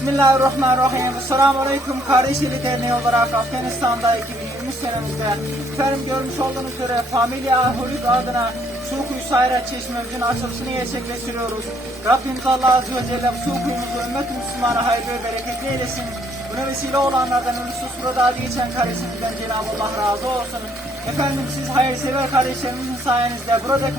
Bismillahirrahmanirrahim. Esselamu Aleyküm. Kardeşlik Derneği olarak Afganistan'da 2023 senemizde efendim görmüş olduğunuz üzere Familia Hulük adına su kuyu sayra çeşmemizin açılışını gerçekleştiriyoruz. Rabbimiz Allah Azze ve Celle bu su kuyumuzu ümmet-i Müslümana hayırlı ve bereketli eylesin. Buna vesile olanlardan ölüsüz burada geçen kardeşimizden Cenab-ı Allah razı olsun. Efendim siz hayırsever kardeşlerimizin sayenizde buradaki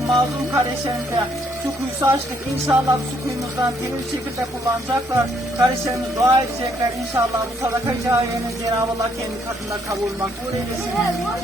mazlum kardeşlerimize su kuyusu açtık. İnşallah bu su kuyumuzdan temiz şekilde kullanacaklar. Kardeşlerimiz dua edecekler. İnşallah bu sadaka cariyeni Cenab-ı Allah kendi katında kabul makbul eylesin.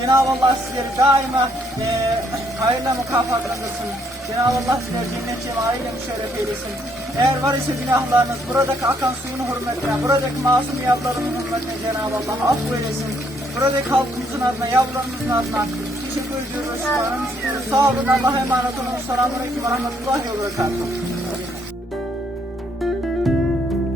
Cenab-ı Allah sizleri daima eee hayırla mükafatlandırsın. Cenab-ı Allah sizleri cennet cemaliyle müşerref eylesin. Eğer var ise günahlarınız buradaki akan suyun hürmetine, buradaki masum yavruların hürmetine Cenab-ı Allah affeylesin. Buradaki halkımızın adına, yavrularımızın adına teşekkür ediyoruz. Şükranımızı istiyoruz. Sağ olun. Allah'a emanet olun. Selamun Aleyküm ve Rahmetullahi ve Berekatuhu.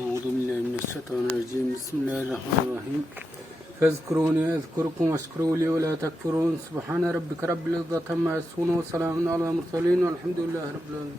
أعوذ بالله من الشيطان الرجيم بسم الله الرحمن الرحيم فاذكروني أذكركم واشكروا لي ولا تكفرون سبحان ربك رب العزة عما يصفون وسلام على المرسلين والحمد لله رب العالمين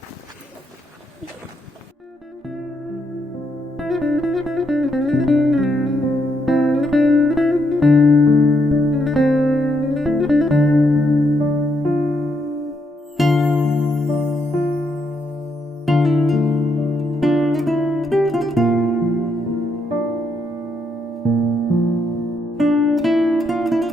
Thank you.